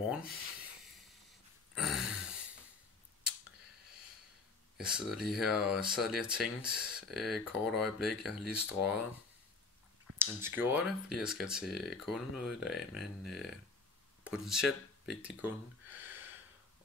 Godmorgen. Jeg sidder lige her og sad lige og tænkt øh, et kort øjeblik. Jeg har lige strøget en skjorte, fordi jeg skal til kundemøde i dag med en øh, potentielt vigtig kunde.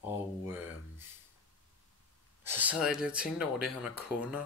Og øh, så sad jeg lige og tænkte over det her med kunder.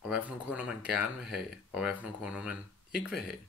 Og hvad for nogle kunder man gerne vil have, og hvad for nogle kunder man ikke vil have.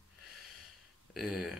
Øh,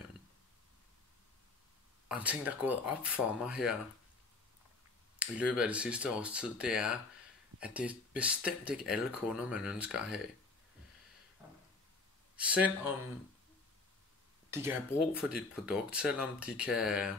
og en ting, der er gået op for mig her i løbet af det sidste års tid, det er, at det er bestemt ikke alle kunder, man ønsker at have. Selvom de kan have brug for dit produkt, selvom de kan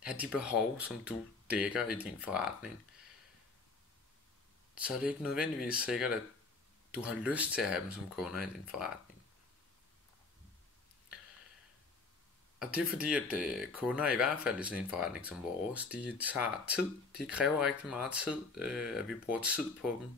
have de behov, som du dækker i din forretning, så er det ikke nødvendigvis sikkert, at du har lyst til at have dem som kunder i din forretning. Og det er fordi, at øh, kunder, i hvert fald i sådan en forretning som vores, de tager tid. De kræver rigtig meget tid, øh, at vi bruger tid på dem.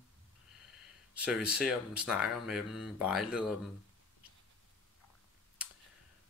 Servicerer dem, snakker med dem, vejleder dem.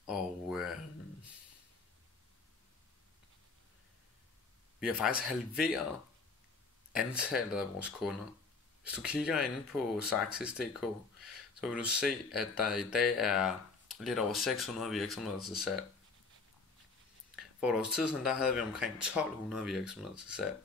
Og øh, vi har faktisk halveret antallet af vores kunder. Hvis du kigger ind på Saxis.dk, så vil du se, at der i dag er lidt over 600 virksomheder til salg. For et års tid siden, der havde vi omkring 1200 virksomheder til salg.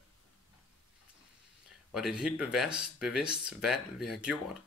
Og det er et helt bevidst, bevidst valg, vi har gjort.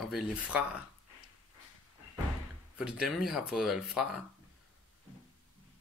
At vælge fra. Fordi dem, vi har fået valgt fra,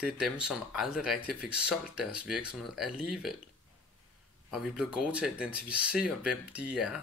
det er dem, som aldrig rigtig fik solgt deres virksomhed alligevel. Og vi er blevet gode til at identificere, hvem de er.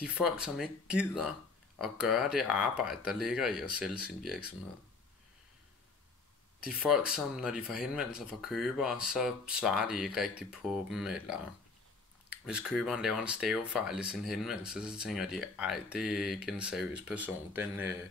De folk, som ikke gider at gøre det arbejde, der ligger i at sælge sin virksomhed de folk, som når de får henvendelser fra købere, så svarer de ikke rigtigt på dem, eller hvis køberen laver en stavefejl i sin henvendelse, så tænker de, ej, det er ikke en seriøs person, den, øh,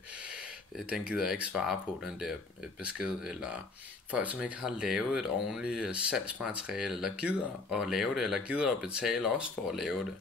den gider ikke svare på, den der øh, besked, eller folk, som ikke har lavet et ordentligt øh, salgsmateriale, eller gider at lave det, eller gider at betale også for at lave det.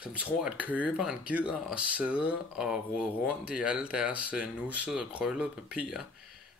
Som tror, at køberen gider at sidde og rode rundt i alle deres øh, nussede og krøllede papirer,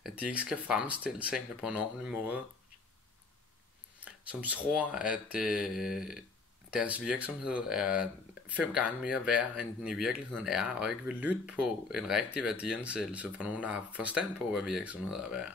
at de ikke skal fremstille tingene på en ordentlig måde. Som tror, at øh, deres virksomhed er fem gange mere værd, end den i virkeligheden er, og ikke vil lytte på en rigtig værdiansættelse fra nogen, der har forstand på, hvad virksomheder er værd.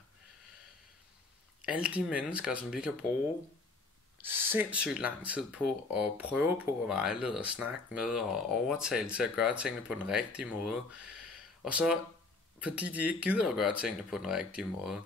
Alle de mennesker, som vi kan bruge sindssygt lang tid på at prøve på at vejlede og snakke med og overtale til at gøre tingene på den rigtige måde. Og så fordi de ikke gider at gøre tingene på den rigtige måde,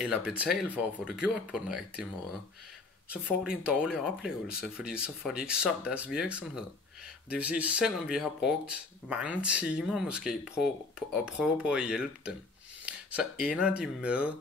eller betale for at få det gjort på den rigtige måde, så får de en dårlig oplevelse, fordi så får de ikke solgt deres virksomhed. Det vil sige, selvom vi har brugt mange timer måske på, at prøve på at hjælpe dem, så ender de med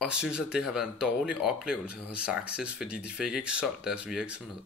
at synes, at det har været en dårlig oplevelse hos Saxis, fordi de fik ikke solgt deres virksomhed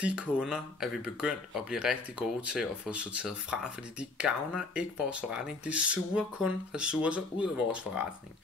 de kunder er vi begyndt at blive rigtig gode til at få sorteret fra, fordi de gavner ikke vores forretning. De suger kun ressourcer ud af vores forretning.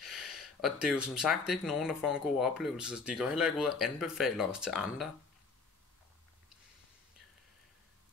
Og det er jo som sagt ikke nogen, der får en god oplevelse, så de går heller ikke ud og anbefaler os til andre.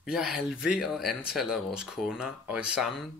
Vi har halveret antallet af vores kunder, og i samme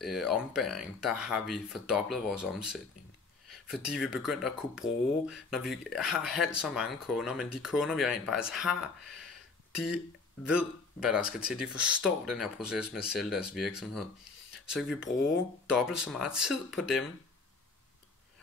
øh, ombæring, der har vi fordoblet vores omsætning. Fordi vi begyndte at kunne bruge, når vi har halvt så mange kunder, men de kunder, vi rent faktisk har, de ved, hvad der skal til. De forstår den her proces med at sælge deres virksomhed. Så kan vi bruge dobbelt så meget tid på dem.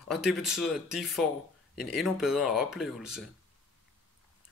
Og det betyder, at de får en endnu bedre oplevelse.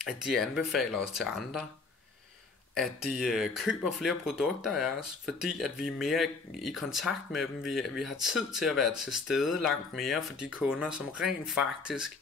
At de anbefaler os til andre. At de øh, køber flere produkter af os, fordi at vi er mere i kontakt med dem. Vi, vi har tid til at være til stede langt mere for de kunder, som rent faktisk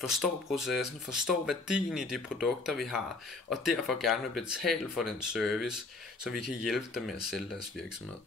forstår processen, forstår værdien i de produkter, vi har, og derfor gerne vil betale for den service, så vi kan hjælpe dem med at sælge deres virksomhed.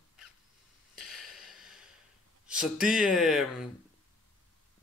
Så det, øh,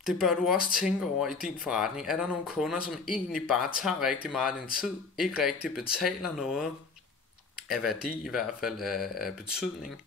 det bør du også tænke over i din forretning. Er der nogle kunder, som egentlig bare tager rigtig meget af din tid, ikke rigtig betaler noget af værdi, i hvert fald af, af betydning,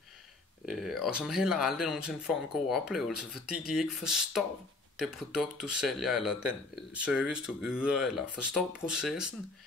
øh, og som heller aldrig nogensinde får en god oplevelse, fordi de ikke forstår det produkt, du sælger, eller den øh, service, du yder, eller forstår processen,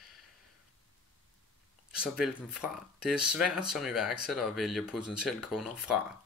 så vælg dem fra. Det er svært som iværksætter at vælge potentielle kunder fra.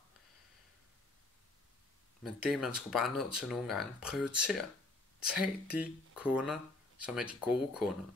Men det er man skulle bare nødt til nogle gange. Prioriter. Tag de kunder, som er de gode kunder.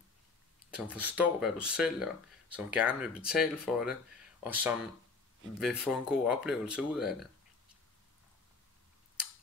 Som forstår, hvad du sælger. Som gerne vil betale for det. Og som vil få en god oplevelse ud af det.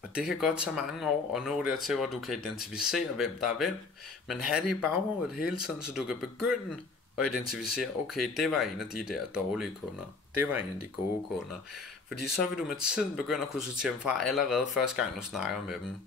Og det kan godt tage mange år at nå dertil, hvor du kan identificere, hvem der er hvem. Men have det i baghovedet hele tiden, så du kan begynde at identificere, okay, det var en af de der dårlige kunder. Det var en af de gode kunder. Fordi så vil du med tiden begynde at kunne sortere dem fra allerede første gang, du snakker med dem.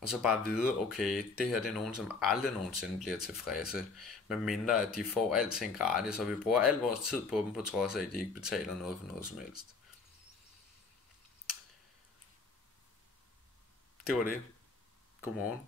Og så bare vide, okay, det her det er nogen, som aldrig nogensinde bliver tilfredse. Med mindre at de får alting gratis, og vi bruger al vores tid på dem, på trods af, at de ikke betaler noget for noget som helst. Det var det. Godmorgen.